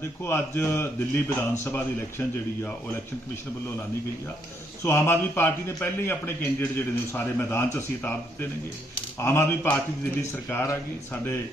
ਦੇਖੋ, ਅੱਜ ਦਿੱਲੀ ਵਿਧਾਨ ਸਭਾ ਦੀ ਇਲੈਕਸ਼ਨ ਜਿਹੜੀ ਆ, ਉਹ ਇਲੈਕਸ਼ਨ ਕਮਿਸ਼ਨ ਵੱਲੋਂ ਐਲਾਨੀ ਗਈ ਆ। ਸੋ ਆਮ ਆਦਮੀ ਪਾਰਟੀ ਨੇ ਪਹਿਲਾਂ ਹੀ ਆਪਣੇ ਕੈਂਡੀਡੇਟ ਜਿਹੜੇ ਨੇ ਉਹ ਸਾਰੇ ਮੈਦਾਨ 'ਚ ਅਸੀਂ ਉਤਾਰ ਦਿੱਤੇ ਨੇਗੇ। ਆਮ ਆਦਮੀ ਪਾਰਟੀ ਦੀ ਦਿੱਲੀ ਸਰਕਾਰ ਆ ਗਈ। ਸਾਡੇ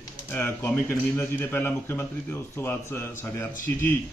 ਕੌਮੀ ਕਨਵੀਨਰ ਜੀ ਨੇ ਪਹਿਲਾਂ ਮੁੱਖ ਮੰਤਰੀ ਤੇ, ਉਸ ਤੋਂ ਬਾਅਦ ਸ- ਸਾਡੇ ਅਰਸ਼ੀ ਜੀ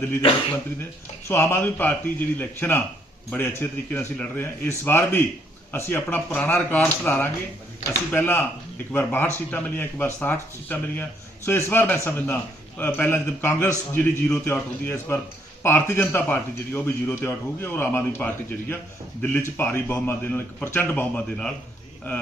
ਦਿੱਲੀ ਦੇ ਮੁੱਖ ਮੰਤਰੀ ਨੇ। ਸੋ ਆਮ ਆਦਮੀ ਪਾਰਟੀ ਜਿਹੜੀ ਇਲੈਕਸ਼ਨ ਆ, ਬੜੇ ਅੱਛੇ ਤਰੀਕੇ ਨਾਲ ਅਸੀਂ ਲੜ ਰਹੇ ਹਾਂ। ਇਸ ਵਾਰ ਵੀ ਅਸੀਂ ਆਪਣਾ ਪੁਰਾਣਾ ਰਿਕਾਰਡ ਸੁਧਾਰਾਂਗੇ। ਅਸੀਂ ਪਹਿਲਾਂ ਇੱਕ ਵਾਰ 62 ਸੀਟਾਂ ਮਿਲੀਆਂ, ਇੱਕ ਵਾਰ 67 ਸੀਟਾਂ ਮਿਲੀਆਂ। ਸੋ ਇਸ ਵਾਰ ਮੈਂ ਸਮਝਦਾ ਪਹਿਲਾਂ ਜਦੋਂ ਕਾਂਗਰਸ ਜਿਹੜੀ ਜ਼ੀਰੋ ਤੇ ਆਊਟ ਹੁੰਦੀ ਹੈ, ਇਸ ਵਾਰ ਭਾਰਤੀ ਜਨਤਾ ਪਾਰਟੀ ਜਿਹੜੀ ਉਹ ਵੀ ਜ਼ੀਰੋ ਤੇ ਆਊਟ ਹੋਊਗੀ, ਔਰ ਆਮ ਆਦਮੀ ਪਾਰਟੀ ਜਿਹੜੀ ਆ, ਦਿੱਲੀ 'ਚ ਭਾਰੀ ਬਹੁਮਤ ਦੇ ਨਾਲ, ਇੱਕ ਪ੍ਰਚੰਡ ਬਹੁਮਤ ਦੇ ਨਾਲ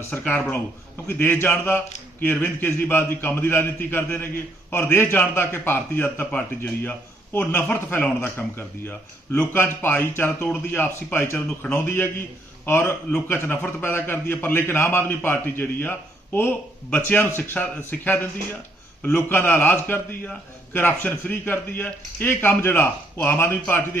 ਸਰਕਾਰ ਬਣਾਊ। ਕਿਉਂਕਿ ਦੇਸ਼ ਜਾਣਦਾ ਕਿ ਅਰਵਿੰਦ ਕੇਜਰੀਵਾਲ ਜੀ ਕੰਮ ਦੀ ਰਾਜਨੀਤੀ ਕਰਦੇ ਨੇਗੇ, ਔਰ ਦੇਸ਼ ਜਾਣਦਾ ਕਿ ਭਾਰਤੀ ਜਨਤਾ ਪਾਰਟੀ ਜਿਹੜੀ ਆ, ਉਹ ਨਫ਼ਰਤ ਫੈਲਾਉਣ ਦਾ ਕੰਮ ਕਰਦੀ ਆ। ਲੋਕਾਂ 'ਚ ਭਾਈਚਾਰਾ ਤੋੜਦੀ ਆ, ਆਪਸੀ ਭਾਈਚਾਰੇ ਨੂੰ ਖੜਾਉਂਦੀ ਹੈਗੀ, ਔਰ ਲੋਕਾਂ 'ਚ ਨਫ਼ਰਤ ਪੈਦਾ ਕਰਦੀ ਆ। ਪਰ ਲੇਕਿਨ ਆਮ ਆਦਮੀ ਪਾਰਟੀ ਜਿਹੜੀ ਆ, ਉਹ ਬੱਚਿਆਂ ਨੂੰ ਸਿੱਖਿਆ ਸਿੱਖਿਆ ਦਿੰਦੀ ਆ ਲੋਕਾਂ ਦਾ ਇਲਾਜ ਕਰਦੀ ਆ ਕਰਪਸ਼ਨ ਫ੍ਰੀ ਕਰਦੀ ਆ। ਇਹ ਕੰਮ ਜਿਹੜਾ ਉਹ ਆਮ ਆਦਮੀ ਪਾਰਟੀ ਦੇ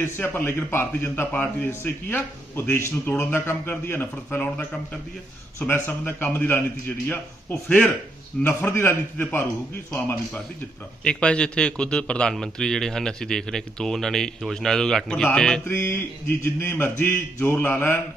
ਹਿੱਸੇ ਆ ਪਰ ਲੇਕਿਨ ਭਾਰਤੀ ਜਨਤਾ ਪਾਰਟੀ ਦੇ ਹਿੱਸੇ ਕੀ ਆ? ਉਹ ਦੇਸ਼ ਨੂੰ ਤੋੜਨ ਦਾ ਕੰਮ ਕਰਦੀ ਆ ਨਫ਼ਰਤ ਫੈਲਾਉਣ ਦਾ ਕੰਮ ਕਰਦੀ ਆ। ਸੋ ਮੈਂ ਸਮਝਦਾ ਕੰਮ ਦੀ ਰਾਜਨੀਤੀ ਜਿਹੜੀ ਆ ਉਹ ਫੇਰ ਨਫ਼ਰਤ ਦੀ ਰਾਜਨੀਤੀ ਤੇ ਭਾਰੂ ਹੋਊਗੀ ਸੋ ਆਮ ਆਦਮੀ ਪਾਰਟੀ ਜਿੱਤ ਪ੍ਰਾਪਤ ਇੱਕ ਪਾਸੇ ਜਿੱਥੇ ਖੁਦ ਪ੍ਰਧਾਨ ਮੰਤਰੀ ਜਿਹੜੇ ਹਨ ਅਸੀਂ ਦੇਖ ਰਹੇ ਕਿ ਦੋ ਉਹਨਾਂ ਨੇ ਯੋਜਨਾ ਦੇ ਉਦਘਾਟਨ ਪ੍ਰਧਾਨ ਕੀਤੇ ਮੰਤਰੀ ਜੀ ਜਿੰਨੀ ਮਰਜ਼ੀ ਜ਼ੋਰ ਲਾ ਲੈਣ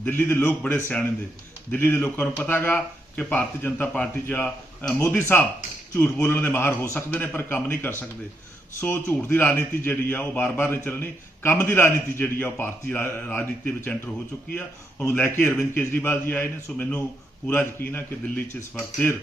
ਦਿੱਲੀ ਦੇ ਲੋਕ ਬੜੇ ਸਿਆਣੇ ਨੇ। ਦਿੱਲੀ ਦੇ ਲੋਕਾਂ ਨੂੰ ਪਤਾਗਾ ਕਿ ਭਾਰਤੀ ਜਨਤਾ ਪਾਰਟੀ ਜਾਂ ਮੋਦੀ ਸਾਹਿਬ ਝੂਠ ਬੋਲਣ ਦੇ ਮਾਹਰ ਹੋ ਸਕਦੇ ਨੇ ਪਰ ਕੰਮ ਨਹੀਂ ਕਰ ਸਕਦੇ। ਸੋ ਝੂਠ ਦੀ ਰਾਜਨੀਤੀ ਜਿਹੜੀ ਆ ਉਹ ਬਾਰ-ਬਾਰ ਨਹੀਂ ਚੱਲਣੀ। ਕੰਮ ਦੀ ਰਾਜਨੀਤੀ ਜਿਹੜੀ ਆ ਉਹ ਭਾਰਤੀ ਰਾਜਨੀਤੀ ਵਿੱਚ ਐਂਟਰ ਹੋ ਚੁੱਕੀ ਆ ਉਹਨੂੰ ਲੈ ਕੇ ਅਰਵਿੰਦ ਕੇਜਰੀਵਾਲ ਜੀ ਆਏ ਨੇ। ਸੋ ਮੈਨੂੰ ਪੂਰਾ ਯਕੀਨ ਆ ਕਿ ਦਿੱਲੀ 'ਚ ਇਸ ਵਾਰ ਫਿਰ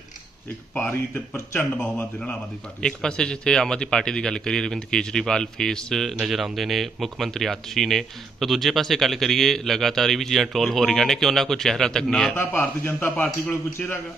ਇੱਕ ਭਾਰੀ ਤੇ ਪ੍ਰਚੰਡ ਬਹੁਮਤ ਦੇ ਨਾਲ ਆਮ ਆਦਮੀ ਪਾਰਟੀ ਇੱਕ ਪਾਸੇ ਜਿੱਥੇ ਆਮ ਆਦਮੀ ਪਾਰਟੀ ਦੀ ਗੱਲ ਕਰੀਏ ਅਰਵਿੰਦ ਕੇਜਰੀਵਾਲ ਫੇਸ ਨਜ਼ਰ ਆਉਂਦੇ ਨੇ ਮੁੱਖ ਮੰਤਰੀ ਆਤਸ਼ੀ ਨੇ। ਪਰ ਦੂਜੇ ਪਾਸੇ ਗੱਲ ਕਰੀਏ ਲਗਾਤਾਰ ਇਹ ਵੀ ਚੀਜ਼ਾਂ ਟ੍ਰੋਲ ਹੋ ਰਹੀਆਂ ਨੇ ਕਿ ਉਹਨਾਂ ਕੋਲ ਚਿਹਰਾ ਤੱਕ ਨਹੀਂ ਨਾ ਹੈ। ਤਾਂ ਭਾਰਤੀ ਜਨਤਾ ਪਾਰਟੀ ਕੋਲ ਕੋਈ ਚਿਹਰਾ ਗਾ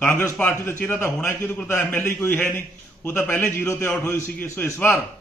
ਕਾਂਗਰਸ ਪਾਰਟੀ ਦਾ ਚਿਹਰਾ ਤਾਂ ਹੋਣਾ ਕਿ ਉਹਦੇ ਕੋਲ ਤਾਂ ਐਮਐਲਏ ਕੋਈ ਹੈ ਨਹੀਂ। ਉਹ ਤਾਂ ਪਹਿਲੇ ਜ਼ੀਰੋ ਤੇ ਆਊਟ ਹੋਈ ਸੀਗੀ। ਸੋ ਇਸ ਵਾਰ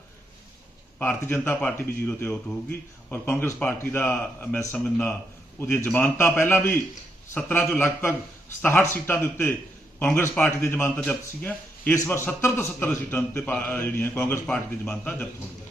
ਭਾਰਤੀ ਜਨਤਾ ਪਾਰਟੀ ਵੀ ਜ਼ੀਰੋ ਤੇ ਆਊਟ ਹੋਊਗੀ ਔਰ ਕਾਂਗਰਸ ਪਾਰਟੀ ਦਾ ਮੈਂ ਸਮਝਦਾ ਉਹਦੀਆਂ ਜ਼ਮਾਨਤਾਂ ਪਹਿਲਾਂ ਵੀ 17 ਚੋਂ ਲਗਭਗ 67 ਸੀਟਾਂ ਦੇ ਉੱਤੇ ਕਾਂਗਰਸ ਪਾਰਟੀ ਦੀ ਜ਼ਮਾਨਤਾਂ ਜ਼ਬਤ ਸੀਗੀਆਂ। ਇਸ ਵਾਰ 70 ਤੋਂ 70 ਸੀਟਾਂ ਉੱਤੇ ਪਾ- ਜਿਹੜੀਆਂ ਕਾਂਗਰਸ ਪਾਰਟੀ ਦੀ ਜ਼ਮਾਨਤਾਂ ਜ਼ਬਤ ਹੋਣਗੀਆਂ।